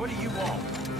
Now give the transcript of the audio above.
What do you want?